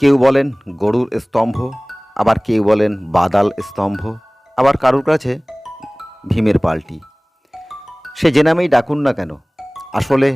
কেউ বলেন গরুর স্তম্ভ, আবার কেউ বলেন বাদাল স্তম্ভ, আবার কারুর কাছে ভীমের পাল্টি। সে যে নামেই ডাকুন না কেন, আসলে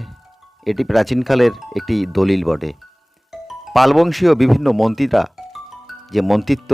এটি প্রাচীনকালের একটি দলিল বটে। পালবংশীয় বিভিন্ন মন্ত্রীরা যে মন্ত্রিত্ব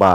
বা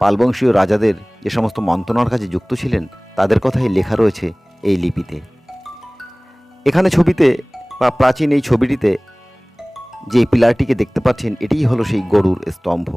পালবংশীয় রাজাদের যে সমস্ত মন্ত্রণার কাছে যুক্ত ছিলেন, তাদের কথাই লেখা রয়েছে এই লিপিতে। এখানে ছবিতে বা প্রাচীন এই ছবিটিতে যে পিলারটিকে দেখতে পাচ্ছেন, এটিই হলো সেই গরুর স্তম্ভ।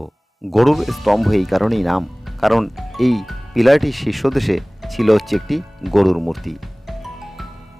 গরুর স্তম্ভ এই কারণেই নাম, কারণ এই পিলারটির শীর্ষদেশে ছিল হচ্ছে একটি গরুর মূর্তি।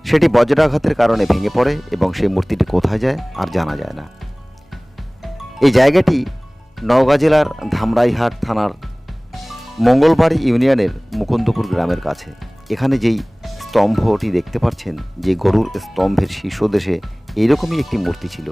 সেটি বজ্রাঘাতের কারণে ভেঙে পড়ে এবং সেই মূর্তিটি কোথায় যায় আর জানা যায় না। এই জায়গাটি নওগাঁ জেলার ধামরাইহাট থানার মঙ্গলবাড়ি ইউনিয়নের মুকুন্দপুর গ্রামের কাছে। এখানে যেই স্তম্ভটি দেখতে পাচ্ছেন, যে গরুর স্তম্ভের শীর্ষদেশে এইরকমই একটি মূর্তি ছিল।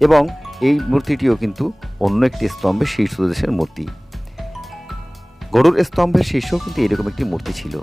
এবং এই মূর্তিটিও কিন্তু অন্য একটি স্তম্ভের শীর্ষদেশের মূর্তি। গরুর স্তম্ভের শীর্ষেও কিন্তু এরকম একটি মূর্তি ছিল।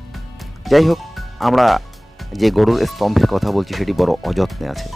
যাই হোক, আমরা যে গরুর স্তম্ভের কথা বলছি সেটি বড় অযত্নে আছে।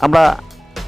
আমরা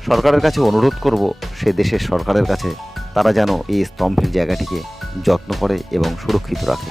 সরকারের কাছে অনুরোধ করব, সে দেশের সরকারের কাছে তারা যেন এই স্তম্ভের জায়গাটিকে যত্ন করে এবং সুরক্ষিত রাখে।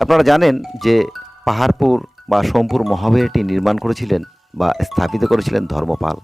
আপনারা জানেন যে পাহাড়পুর বা সোমপুর মহাবীরটি নির্মাণ করেছিলেন বা স্থাপিত করেছিলেন ধর্মপাল।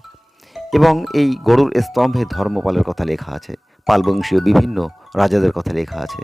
এবং এই গরুর স্তম্ভে ধর্মপালের কথা লেখা আছে, পালবংশীয় বিভিন্ন রাজাদের কথা লেখা আছে।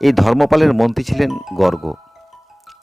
এই ধর্মপালের মন্ত্রী ছিলেন গর্গ,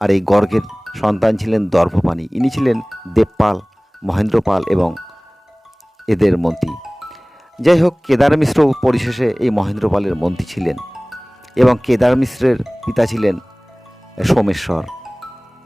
আর এই গর্গের সন্তান ছিলেন দর্ভপাণি। ইনি ছিলেন দেবপাল, মহেন্দ্রপাল এবং এদের মন্ত্রী। যাই হোক, কেদার মিশ্র পরিশেষে এই মহেন্দ্রপালের মন্ত্রী ছিলেন এবং কেদার মিশ্রের পিতা ছিলেন সোমেশ্বর।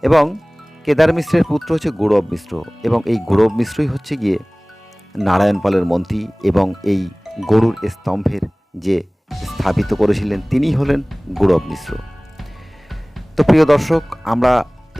এবং কেদার মিশ্রের পুত্র হচ্ছে গৌরব মিশ্র এবং এই গৌরব মিশ্রই হচ্ছে গিয়ে নারায়ণ পালের মন্ত্রী এবং এই গরুর স্তম্ভের যে স্থাপিত করেছিলেন তিনি হলেন গৌরব মিশ্র তো প্রিয় দর্শক, আমরা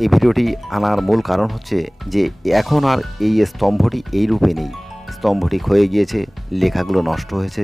এই ভিডিওটি আনার মূল কারণ হচ্ছে যে এখন আর এই স্তম্ভটি এই রূপে নেই। স্তম্ভটি ক্ষয়ে গিয়েছে, লেখাগুলো নষ্ট হয়েছে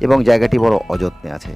এবং জায়গাটি বড় অযত্নে আছে।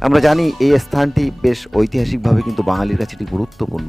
আমরা জানি এই স্থানটি বেশ ঐতিহাসিকভাবে কিন্তু বাঙালির কাছে এটি গুরুত্বপূর্ণ।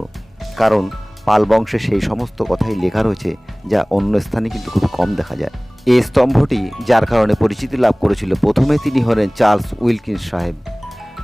কারণ পাল বংশে সেই সমস্ত কথাই লেখা রয়েছে, যা অন্য স্থানে কিন্তু খুব কম দেখা যায়। এই স্তম্ভটি যার কারণে পরিচিতি লাভ করেছিল প্রথমে তিনি হলেন চার্লস উইলকিন্স সাহেব।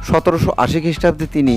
সতেরোশো আশি খ্রিস্টাব্দে তিনি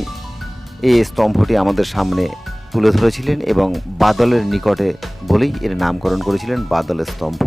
এই স্তম্ভটি আমাদের সামনে তুলে ধরেছিলেন এবং বাদলের নিকটে বলেই এর নামকরণ করেছিলেন বাদলের স্তম্ভ।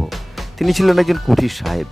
তিনি ছিলেন একজন কুঠির সাহেব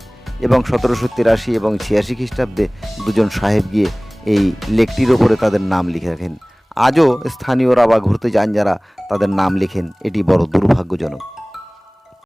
এবং সতেরোশো তিরাশি এবং ছিয়াশি খ্রিস্টাব্দে দুজন সাহেব গিয়ে এই লেকটির ওপরে তাদের নাম লিখে রাখেন। আজও স্থানীয়রা বা ঘুরতে যান যারা তাদের নাম লেখেন এটি বড় দুর্ভাগ্যজনক।